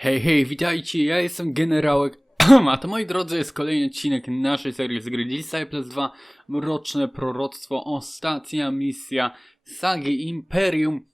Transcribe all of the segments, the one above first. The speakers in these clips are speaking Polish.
Hej, hej, witajcie, ja jestem generałek, a to moi drodzy jest kolejny odcinek naszej serii z gry Disciples 2 Mroczne Proroctwo, ostatnia misja sagi Imperium.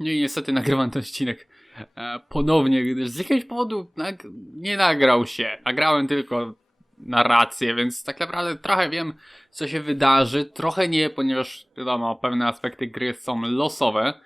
No i niestety nagrywam ten odcinek e, ponownie, gdyż z jakiegoś powodu nag nie nagrał się, nagrałem tylko narrację, więc tak naprawdę trochę wiem co się wydarzy, trochę nie, ponieważ wiadomo, pewne aspekty gry są losowe.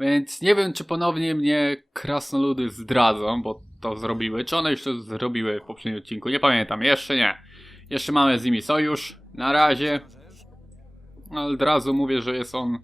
Więc nie wiem, czy ponownie mnie krasnoludy zdradzą, bo to zrobiły. Czy one już to zrobiły w poprzednim odcinku? Nie pamiętam. Jeszcze nie. Jeszcze mamy z nimi sojusz. Na razie. Ale od razu mówię, że jest on.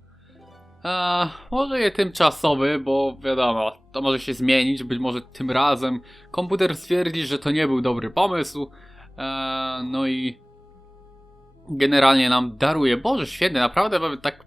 A, może nie tymczasowy, bo wiadomo, to może się zmienić. Być może tym razem komputer stwierdzi, że to nie był dobry pomysł. E, no i generalnie nam daruje. Boże, świetnie, naprawdę tak.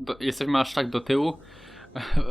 Do, jesteśmy aż tak do tyłu.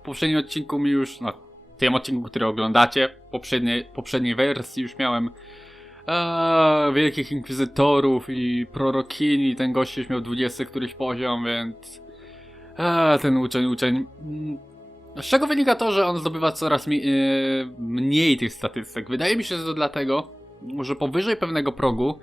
W poprzednim odcinku mi już, no, w tym odcinku, który oglądacie, poprzedniej, poprzedniej wersji już miałem e, wielkich inkwizytorów i prorokini. Ten gość już miał 20 któryś poziom, więc e, ten uczeń, uczeń. Z czego wynika to, że on zdobywa coraz mi, e, mniej tych statystyk? Wydaje mi się, że to dlatego, że powyżej pewnego progu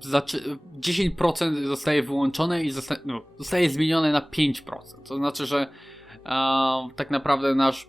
10% zostaje wyłączone i zosta- no, zostaje zmienione na 5%. To znaczy, że e, tak naprawdę nasz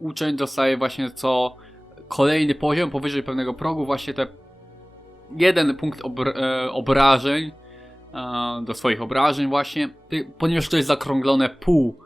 uczeń dostaje właśnie co kolejny poziom powyżej pewnego progu, właśnie te jeden punkt obr- e, obrażeń e, do swoich obrażeń właśnie, ponieważ to jest zakrąglone pół,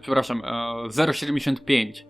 przepraszam, e, 0,75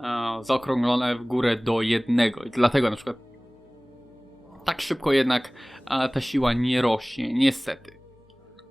e, zaokrąglone w górę do jednego i dlatego na przykład tak szybko jednak ta siła nie rośnie, niestety.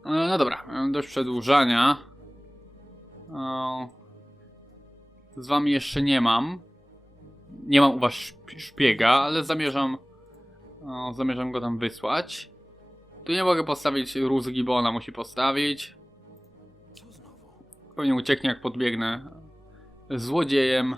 E, No dobra, e, dość przedłużania. E, Z wami jeszcze nie mam. Nie mam u was szp- szpiega, ale zamierzam zamierzam go tam wysłać. Tu nie mogę postawić rózgi, bo ona musi postawić. Pewnie ucieknie jak podbiegnę złodziejem.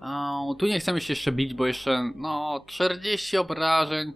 O, tu nie chcemy się jeszcze bić, bo jeszcze, no, 40 obrażeń.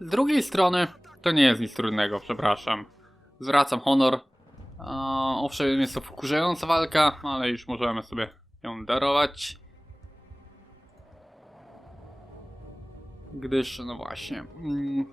Z drugiej strony, to nie jest nic trudnego, przepraszam. Zwracam honor. O, owszem, jest to wkurzająca walka, ale już możemy sobie ją darować. Gdyż, no właśnie. Mm,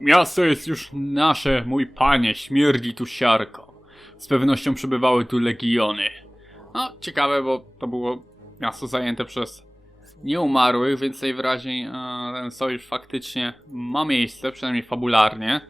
miasto jest już nasze, mój panie, śmierdzi tu siarko. Z pewnością przybywały tu legiony. No, ciekawe, bo to było miasto zajęte przez nieumarłych, więc najwyraźniej e, ten sojusz faktycznie ma miejsce, przynajmniej fabularnie,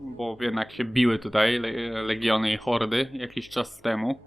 bo jednak się biły tutaj le legiony i hordy jakiś czas temu.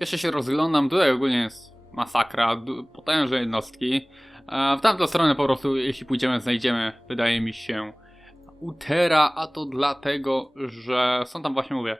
Jeszcze się rozglądam, tutaj ogólnie jest masakra, potężne jednostki. E, w tamtą stronę po prostu, jeśli pójdziemy, znajdziemy, wydaje mi się, Utera, a to dlatego, że są tam właśnie, mówię,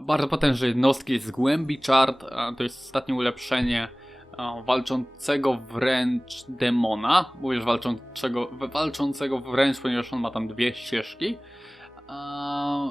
bardzo potężne jednostki z głębi czart. To jest ostatnie ulepszenie a, walczącego wręcz demona. Mówisz walczącego, walczącego wręcz, ponieważ on ma tam dwie ścieżki. A,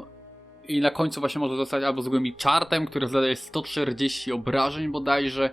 I na końcu właśnie może zostać albo z głębi czartem, który zadaje 140 obrażeń bodajże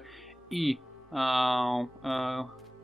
i a,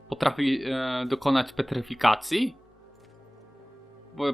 potrafi e, dokonać petryfikacji.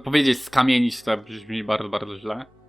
Powiedzieć skamienić to brzmi bardzo, bardzo źle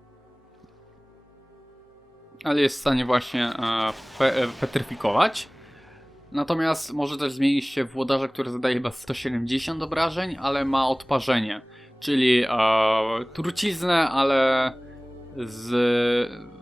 ale jest w stanie właśnie e, pe, e, petryfikować. Natomiast może też zmienić się włodarza, który zadaje chyba 170 obrażeń, ale ma odparzenie. Czyli e, truciznę, ale z,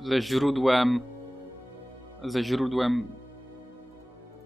ze źródłem ze źródłem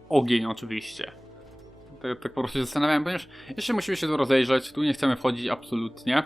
ogień oczywiście. Tak, tak po prostu się zastanawiałem, ponieważ jeszcze musimy się tu rozejrzeć, tu nie chcemy wchodzić absolutnie.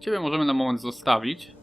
Ciebie możemy na moment zostawić.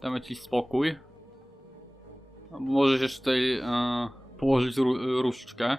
Damy ci spokój. Możesz jeszcze tutaj e, położyć ró- różdżkę.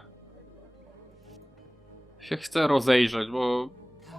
Się chcę rozejrzeć, bo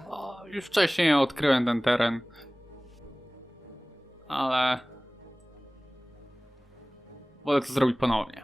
o, już wcześniej odkryłem ten teren. Ale wolę to zrobić ponownie.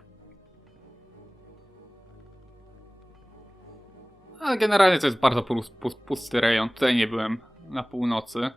Ale generalnie to jest bardzo pus- pus- pusty rejon. Tutaj nie byłem na północy.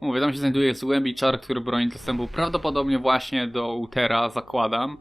Mówię, tam się znajduje złębi czar, który broni dostępu prawdopodobnie właśnie do Utera, zakładam.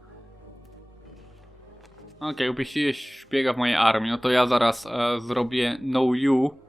Okej, okay, upieściłeś szpiega w mojej armii, no to ja zaraz e, zrobię No You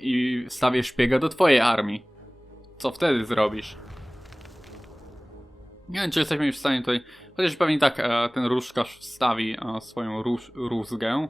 i stawię szpiega do twojej armii. Co wtedy zrobisz? Nie wiem, czy jesteśmy już w stanie tutaj... Chociaż pewnie tak e, ten różkarz wstawi e, swoją róż, rózgę.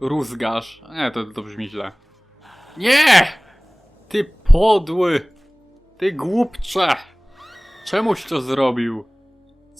Rózgarz. Nie, to, to brzmi źle. Nie! Ty podły! Ty głupcze! Czemuś to zrobił?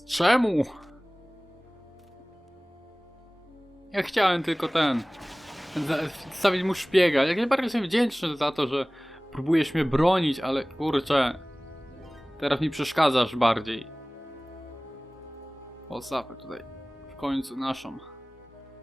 Czemu? Ja chciałem tylko ten. Stawić mu szpiega. Jak najbardziej jestem wdzięczny za to, że próbujesz mnie bronić, ale kurczę. Teraz mi przeszkadzasz bardziej. Postawmy tutaj w końcu naszą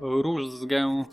różgę.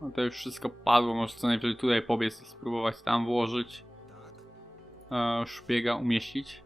No to już wszystko padło, może co najwyżej tutaj pobiec i spróbować tam włożyć. E, szpiega umieścić.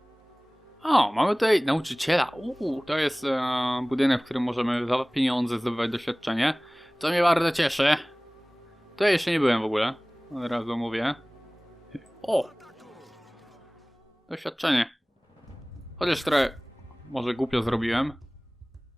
O, mamy tutaj nauczyciela. Uuu, to jest e, budynek, w którym możemy za pieniądze zdobywać doświadczenie. Co mnie bardzo cieszy. To jeszcze nie byłem w ogóle. Od razu mówię. O! Doświadczenie. Chociaż trochę może głupio zrobiłem,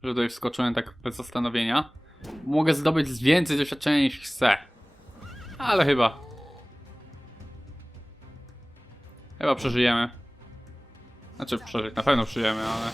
że tutaj wskoczyłem tak bez zastanowienia. Mogę zdobyć więcej doświadczenia niż chcę. Ale chyba. Chyba przeżyjemy. Znaczy przeżyć, na pewno przeżyjemy, ale...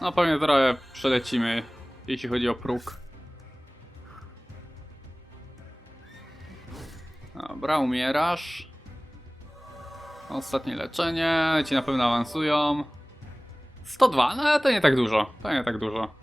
No pewnie trochę przelecimy, jeśli chodzi o próg. Dobra, umierasz. Ostatnie leczenie, ci na pewno awansują. 102, no to nie tak dużo, to nie tak dużo.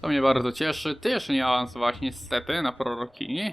To mnie bardzo cieszy. Ty jeszcze nie awansowałeś niestety na prorokini.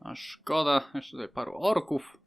A szkoda, jeszcze tutaj paru orków.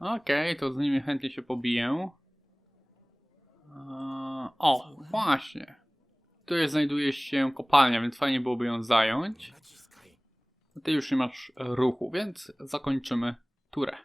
Okej, to z nimi chętnie się pobiję. Eee, O, właśnie. Tutaj znajduje się kopalnia, więc fajnie byłoby ją zająć. Ty już nie masz ruchu, więc zakończymy turę.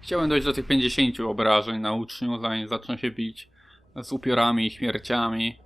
Chciałem dojść do tych 50 obrażeń na uczniu, zanim zaczną się bić z upiorami i śmierciami,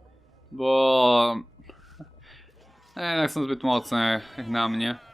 bo e, jednak są zbyt mocne jak na mnie.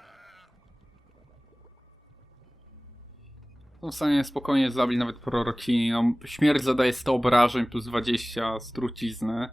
Są w stanie spokojnie zabić nawet prorokini. No, śmierć zadaje 100 obrażeń plus 20 z trucizny.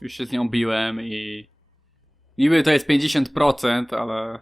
Już się z nią biłem i... Niby to jest 50%, ale...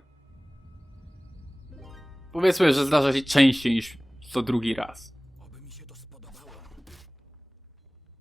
Powiedzmy, że zdarza się częściej niż co drugi raz.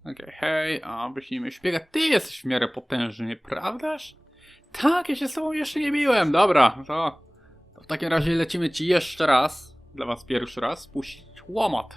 Okej, hej, a wyślijmy szpiega. Ty jesteś w miarę potężny, nieprawdaż? Tak, ja się z tobą jeszcze nie biłem. Dobra, to, to w takim razie lecimy ci jeszcze raz. Dla was pierwszy raz. Puścić łomot.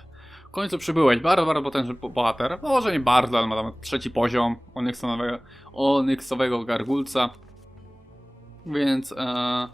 W końcu przybyłeś. Bardzo, bardzo potężny bo- bohater. Może nie bardzo, ale ma tam trzeci poziom onyksowego, onyksowego gargulca. Więc e,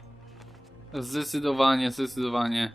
zdecydowanie, zdecydowanie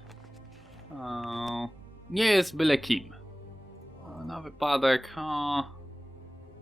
e, nie jest byle kim. Na wypadek. E,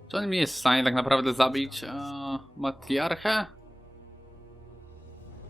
czy on mi jest w stanie tak naprawdę zabić e, matriarchę?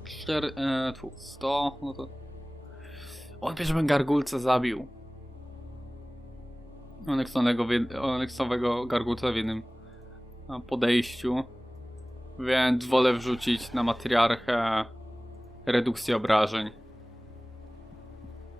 4, e, tu, 100, no to... Wie, żebym gargulca zabił. Onyksowego gargulca w jednym podejściu. Więc wolę wrzucić na matriarchę redukcję obrażeń.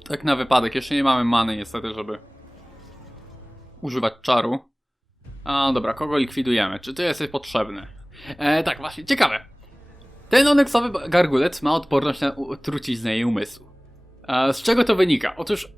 Tak na wypadek. Jeszcze nie mamy many niestety, żeby używać czaru. A dobra, kogo likwidujemy? Czy ty jesteś potrzebny? E, tak, właśnie, ciekawe. Ten oneksowy gargulec ma odporność na truciznę i umysł. Z czego to wynika? Otóż,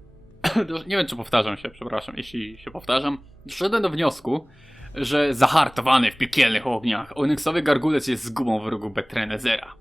nie wiem czy powtarzam się, przepraszam, jeśli się powtarzam. Doszedłem do wniosku, że zahartowany w piekielnych ogniach, oneksowy gargulec jest zgubą wrogu Betrenezera.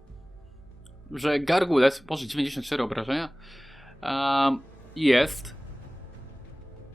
Że gargulec, boże 94 obrażenia, jest...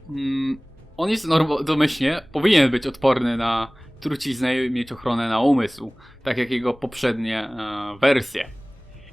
Mm, on jest domyślnie, powinien być odporny na truciznę i mieć ochronę na umysł, tak jak jego poprzednie e, wersje.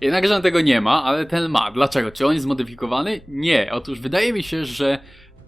Jednakże on tego nie ma, ale ten ma. Dlaczego? Czy on jest zmodyfikowany? Nie. Otóż wydaje mi się, że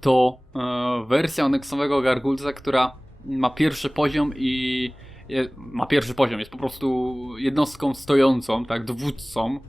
to e, wersja Onyxowego Gargulca, która ma pierwszy poziom i je, ma pierwszy poziom, jest po prostu jednostką stojącą, tak, dowódcą,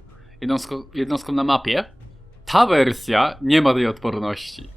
jednostką, jednostką na mapie. Ta wersja nie ma tej odporności.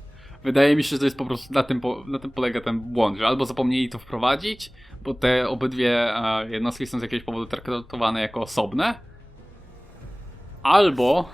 Wydaje mi się, że to jest po prostu na tym, po, na tym polega ten błąd, że albo zapomnieli to wprowadzić, bo te obydwie e, jednostki są z jakiegoś powodu traktowane jako osobne, albo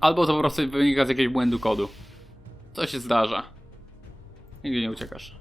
albo to po prostu wynika z jakiegoś błędu kodu. To się zdarza. Nigdy nie uciekasz.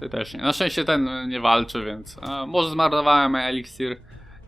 Ty też nie. Na szczęście ten nie walczy, więc e, może zmarnowałem eliksir.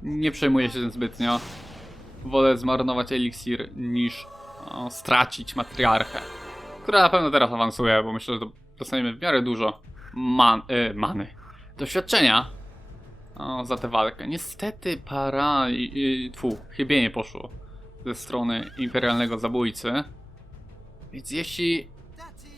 Nie przejmuję się tym zbytnio. Wolę zmarnować eliksir niż e, stracić matriarchę. Która na pewno teraz awansuje, bo myślę, że do- dostaniemy w miarę dużo man, e, many. Doświadczenia o, za tę walkę. Niestety para... i- Tfu, chybienie poszło ze strony imperialnego zabójcy. Więc jeśli...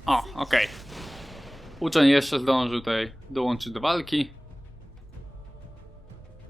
O, okej. Uczeń jeszcze zdążył tutaj dołączyć do walki.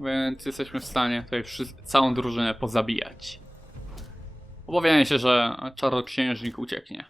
Więc jesteśmy w stanie tutaj całą drużynę pozabijać. Obawiam się, że czarnoksiężnik ucieknie.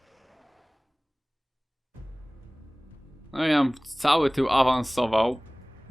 No i nam cały tył awansował.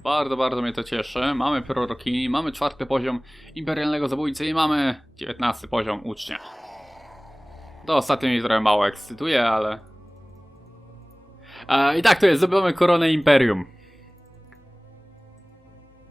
Bardzo, bardzo mnie to cieszy. Mamy prorokini, mamy czwarty poziom imperialnego zabójcy i mamy 19 poziom ucznia. To ostatnio mnie trochę mało ekscytuje, ale... E, I tak to jest, zdobywamy koronę Imperium.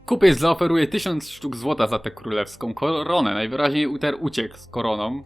Kupiec zaoferuje 1000 sztuk złota za tę królewską koronę. Najwyraźniej Uter uciekł z koroną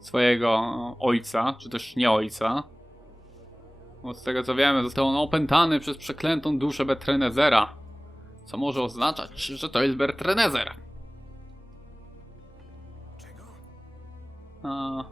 swojego ojca, czy też nie ojca. Bo z tego co wiemy, został on opętany przez przeklętą duszę Betrenezera. Co może oznaczać, że to jest Bertrenezer. A,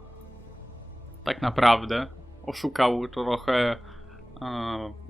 tak naprawdę oszukał trochę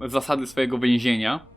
e, zasady swojego więzienia,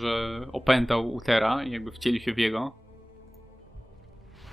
że opętał Utera i jakby wcielił się w jego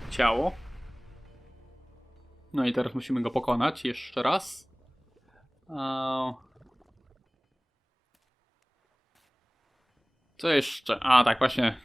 ciało. No i teraz musimy go pokonać jeszcze raz. Co jeszcze? A, tak, właśnie.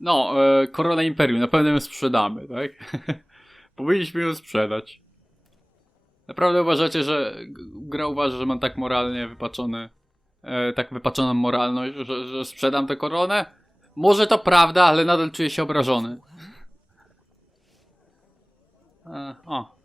No, e, Korona Imperium, na pewno ją sprzedamy, tak? Powinniśmy ją sprzedać. Naprawdę uważacie, że gra uważa, że mam tak moralnie wypaczony, e, tak wypaczoną moralność, że, że sprzedam tę koronę? Może to prawda, ale nadal czuję się obrażony. E, o,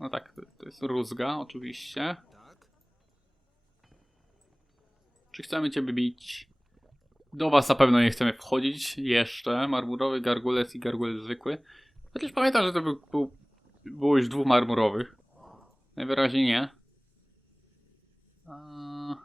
no tak, to, jest rózga, oczywiście. Czy chcemy ciebie bić? Do was na pewno nie chcemy wchodzić jeszcze. Marmurowy gargulec i gargulec zwykły. Chociaż pamiętam, że to był, był, było już dwóch marmurowych. Najwyraźniej nie. Eee,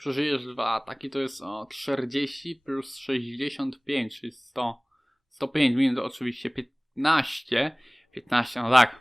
Przeżyjesz dwa ataki, to jest o 40 plus 65, czyli 100. 105 minut, oczywiście 15. 15, no tak.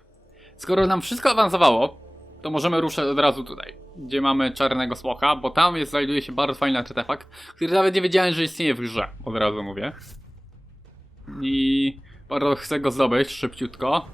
Skoro nam wszystko awansowało, to możemy ruszyć od razu tutaj, gdzie mamy czarnego smoka, bo tam jest, znajduje się bardzo fajny artefakt, który nawet nie wiedziałem, że istnieje w grze, od razu mówię. I bardzo chcę go zdobyć szybciutko.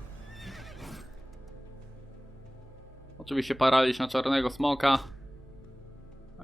Oczywiście paraliż na czarnego smoka.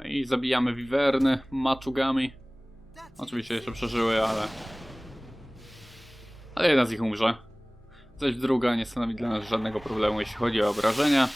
I zabijamy wiwerny maczugami. Oczywiście jeszcze przeżyły, ale... Ale jedna z nich umrze. Zaś druga nie stanowi dla nas żadnego problemu, jeśli chodzi o obrażenia.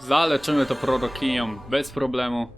Zaleczymy to prorokinią bez problemu.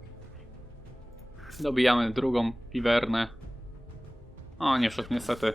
Dobijamy drugą piwernę. O, nie wszedł niestety.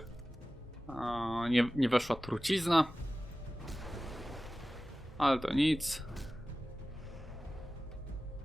O, nie, nie weszła trucizna. Ale to nic.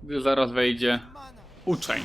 Gdy zaraz wejdzie uczeń.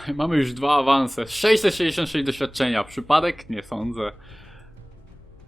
Mamy już dwa awanse. 666 doświadczenia. Przypadek? Nie sądzę.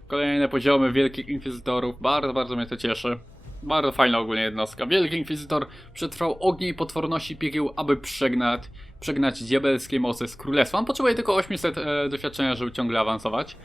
Kolejne poziomy Wielkich Inkwizytorów. Bardzo, bardzo mnie to cieszy. Bardzo fajna ogólnie jednostka. Wielki Inkwizytor przetrwał ognie i potworności piekieł, aby przegnać, przegnać diabelskie moce z królestwa. On potrzebuje tylko 800 e, doświadczenia, żeby ciągle awansować.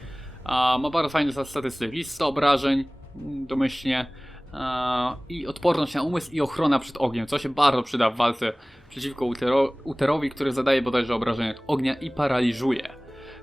A, ma bardzo fajne statystyki. 100 obrażeń, mm, domyślnie. A, I odporność na umysł i ochrona przed ogniem, co się bardzo przyda w walce przeciwko Utero, Uterowi, który zadaje bodajże obrażenia ognia i paraliżuje.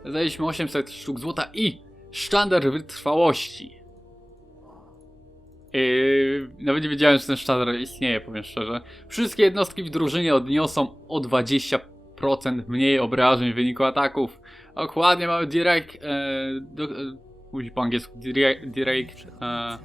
Zadaliśmy 800 sztuk złota i sztandar wytrwałości. Yy, nawet nie wiedziałem, że ten sztandar istnieje, powiem szczerze. Wszystkie jednostki w drużynie odniosą o 20% mniej obrażeń w wyniku ataków. Dokładnie mamy direct, e, do, e, mówi po angielsku, direct, direct e,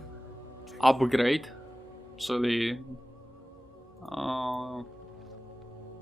upgrade, czyli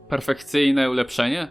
perfekcyjne ulepszenie.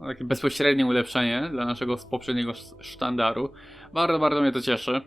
takie bezpośrednie ulepszenie dla naszego poprzedniego sz- sztandaru. Bardzo, bardzo mnie to cieszy.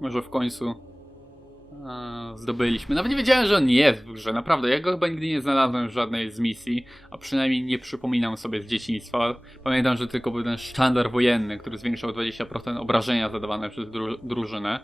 Może w końcu e, zdobyliśmy. Nawet nie wiedziałem, że on jest w grze, naprawdę. Ja go chyba nigdy nie znalazłem w żadnej z misji, a przynajmniej nie przypominam sobie z dzieciństwa. Pamiętam, że tylko był ten sztandar wojenny, który zwiększał 20% obrażenia zadawane przez dru drużynę.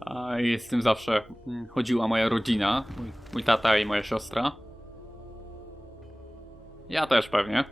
A i z tym zawsze mm, chodziła moja rodzina, mój, mój tata i moja siostra. Ja też pewnie.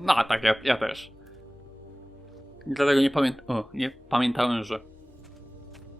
No tak, ja, ja też. Dlatego nie, pamię o, nie pamiętałem, że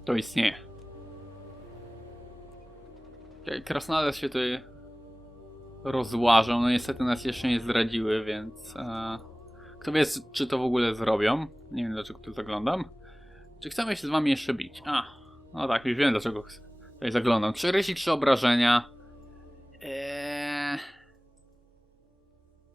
to istnieje. Krasnale się tutaj rozłażą. No niestety nas jeszcze nie zdradziły, więc e, kto wie, czy to w ogóle zrobią. Nie wiem dlaczego tu zaglądam. Czy chcemy się z wami jeszcze bić? A, no tak, już wiem dlaczego tutaj zaglądam. 43 obrażenia. Eee...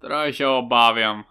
Trochę się obawiam.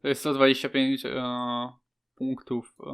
To jest 125 e, punktów e,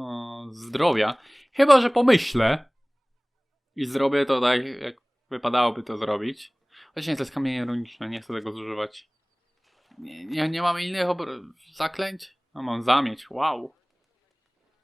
zdrowia. Chyba, że pomyślę i zrobię to tak, jak wypadałoby to zrobić. Chociaż nie, to jest kamienie runiczne, nie chcę tego zużywać. Nie, nie, nie mam innych zaklęć? No mam zamieć, wow.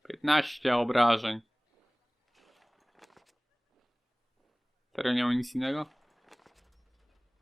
15 obrażeń. Teraz nie ma nic innego?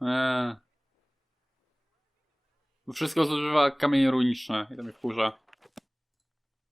Eee. Bo wszystko zużywa kamienie runiczne i to mnie wkurza.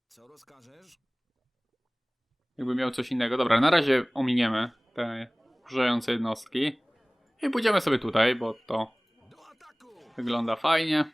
Co rozkażesz? Jakby miał coś innego. Dobra, na razie ominiemy te wkurzające jednostki. I pójdziemy sobie tutaj, bo to wygląda fajnie.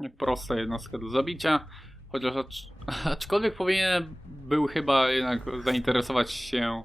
Jak prosta jednostka do zabicia. Chociaż acz, aczkolwiek powinien był chyba jednak zainteresować się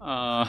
a,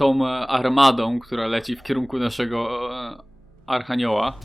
tą e, armadą, która leci w kierunku naszego e, Archanioła.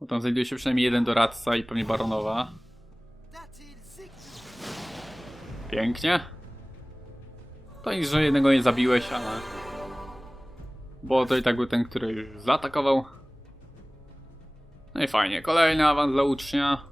Bo tam znajduje się przynajmniej jeden doradca i pewnie baronowa. Pięknie. To nic, że jednego nie zabiłeś, ale... Bo to i tak był ten, który już zaatakował. No i fajnie, kolejny awans dla ucznia.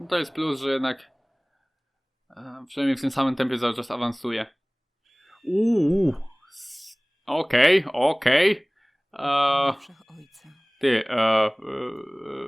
No to jest plus, że jednak... E, przynajmniej w tym samym tempie cały czas awansuje. Uuu. Okej, okej. E, ty, e, e,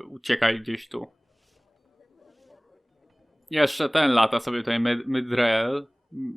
uciekaj gdzieś tu. Jeszcze ten lata sobie tutaj Mid- Midrel.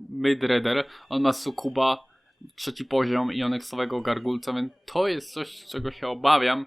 Midredder. On ma sukuba, trzeci poziom i onyksowego gargulca, więc to jest coś, czego się obawiam.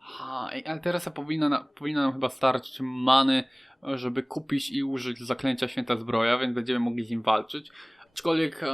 Ha, ale teraz powinna, na, powinna nam chyba starczyć many, żeby kupić i użyć zaklęcia Święta Zbroja, więc będziemy mogli z nim walczyć. Aczkolwiek e,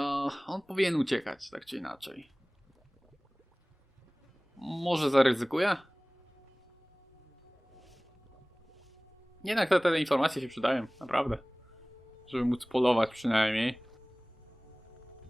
on powinien uciekać, tak czy inaczej. Może zaryzykuję? Jednak te, te informacje się przydają, naprawdę. Żeby móc polować przynajmniej.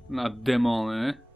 Na demony.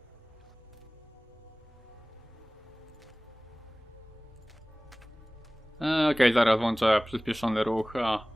E, Okej, zaraz włączę przyspieszony ruch. A.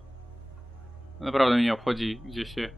Naprawdę mnie nie obchodzi, gdzie się.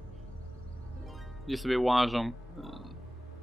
Gdzie sobie łażą e,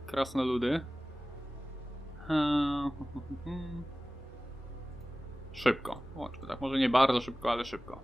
krasnoludy. E, Szybko. Włączmy tak, może nie bardzo szybko, ale szybko.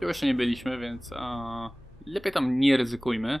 Tu jeszcze nie byliśmy, więc a, lepiej tam nie ryzykujmy.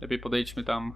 Lepiej podejdźmy tam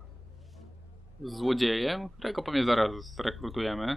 złodziejem, którego pewnie zaraz zrekrutujemy.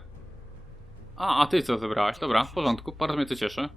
A, a ty co zebrałaś? Dobra, w porządku, bardzo mnie to cieszy.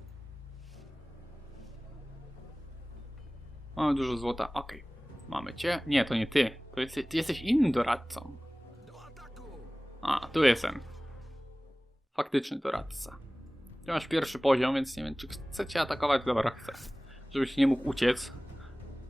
Mamy dużo złota, okej. Mamy cię? Nie, to nie ty. To jest, ty jesteś innym doradcą. A, tu jest ten. Faktyczny doradca. Ty masz pierwszy poziom, więc nie wiem, czy chcecie atakować? Dobra, chcę. Żebyś nie mógł uciec.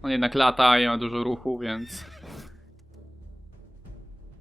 On jednak lata i ma dużo ruchu, więc...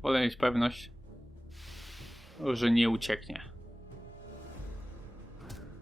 Wolę mieć pewność, że nie ucieknie.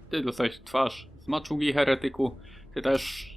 Ty dostałeś twarz z maczugi heretyku. Ty też...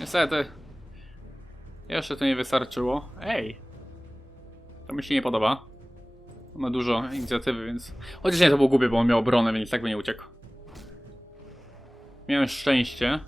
Niestety... Jeszcze to nie wystarczyło. Ej! To mi się nie podoba. Ma dużo inicjatywy, więc... Chociaż nie, to było głupie, bo on miał obronę, więc tak by nie uciekł. Miałem szczęście.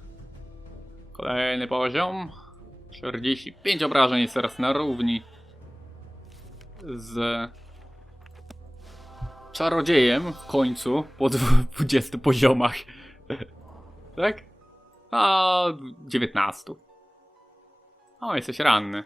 Kolejny poziom. 45 obrażeń jest teraz na równi z czarodziejem w końcu po dwu- 20 poziomach. tak? A 19. O, jesteś ranny.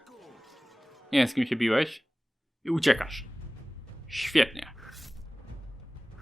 Nie wiem z kim się biłeś. I uciekasz. Świetnie.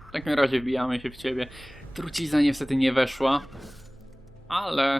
W takim razie wbijamy się w ciebie. Trucizna niestety nie weszła. Ale...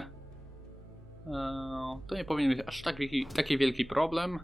e, to nie powinien być aż tak wielki, taki wielki problem.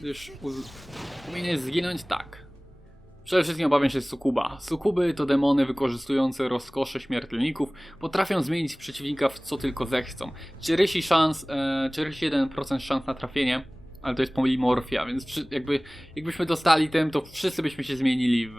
Gdyż powinien zginąć tak. Przede wszystkim obawiam się Sukuba. Sukuby to demony wykorzystujące rozkosze śmiertelników. Potrafią zmienić przeciwnika w co tylko zechcą. 40 szans, e, 41% szans na trafienie, ale to jest polimorfia, więc przy, jakby, jakbyśmy dostali tym, to wszyscy byśmy się zmienili w...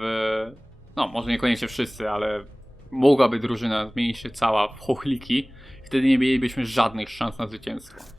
No, może niekoniecznie wszyscy, ale mogłaby drużyna zmienić się cała w chochliki. Wtedy nie mielibyśmy żadnych szans na zwycięstwo.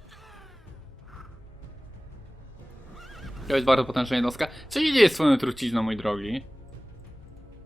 To jest bardzo potężna jednostka. Co się dzieje z swoją trucizną, mój drogi?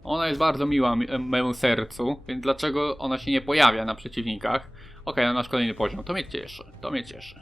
Ona jest bardzo miła mi- e, memu sercu, więc dlaczego ona się nie pojawia na przeciwnikach? Okej, okay, nasz kolejny poziom. To mnie cieszy, to mnie cieszy.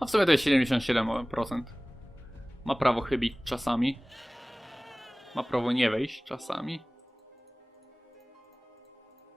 A w sumie to jest 77%. Ma prawo chybić czasami. Ma prawo nie wejść czasami.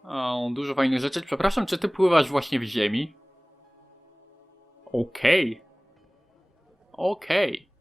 O, dużo fajnych rzeczy. Przepraszam, czy ty pływasz właśnie w ziemi? Okej. Okej.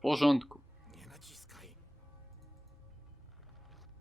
W porządku. Nie naciskaj.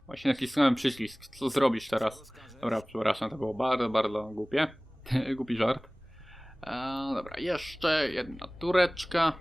Właśnie nacisnąłem przycisk. Co zrobisz teraz? Dobra, przepraszam, to było bardzo, bardzo głupie. Głupi żart. E, dobra, jeszcze jedna tureczka.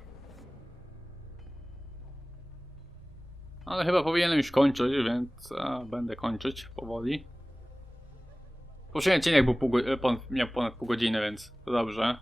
Ale chyba powinienem już kończyć, więc e, będę kończyć powoli. Poprzedni odcinek był pół, e, pon, miał ponad pół godziny, więc to dobrze.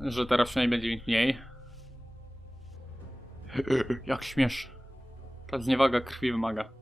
Że teraz przynajmniej będzie mniej. Jak śmiesz. Ta zniewaga krwi wymaga.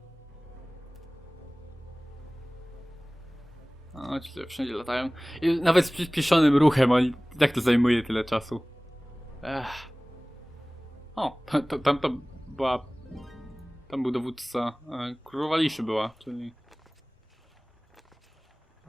O, ci sobie wszędzie latają. I nawet z przyspieszonym ruchem, oni tak to zajmuje tyle czasu. Ech. O, tam to była... Tam był dowódca. E, Królowa Liszy była, czyli...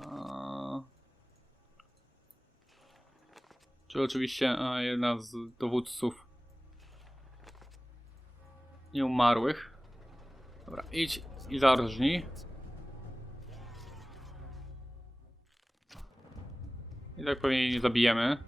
E, czyli oczywiście e, jedna z dowódców nieumarłych. Dobra, idź i zarżnij. I tak pewnie jej nie zabijemy.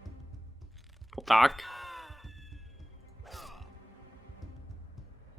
O tak.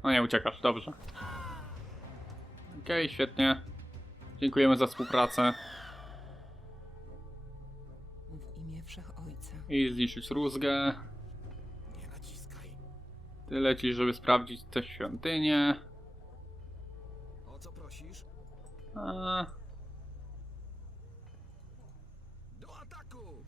No nie uciekasz, dobrze. Okej, świetnie. Dziękujemy za współpracę. W imię Wszechojca. I zniszczyć rózgę. Ty lecisz, żeby sprawdzić tę świątynię. O co prosisz? A, Do ataku!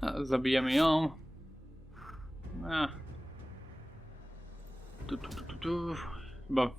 a, zabijemy ją. A. Tu, tu, tu, tu, tu. Chyba,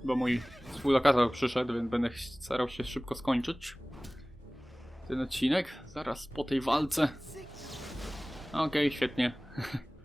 chyba mój współlokator przyszedł, więc będę starał się szybko skończyć ten odcinek. Zaraz po tej walce. Okej, świetnie.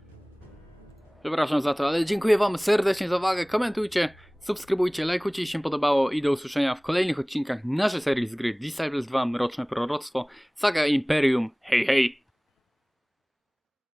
Przepraszam za to, ale dziękuję Wam serdecznie za uwagę. Komentujcie, subskrybujcie, lajkujcie, jeśli się podobało i do usłyszenia w kolejnych odcinkach naszej serii z gry Disciples 2 Mroczne Proroctwo Saga Imperium. Hej, hej!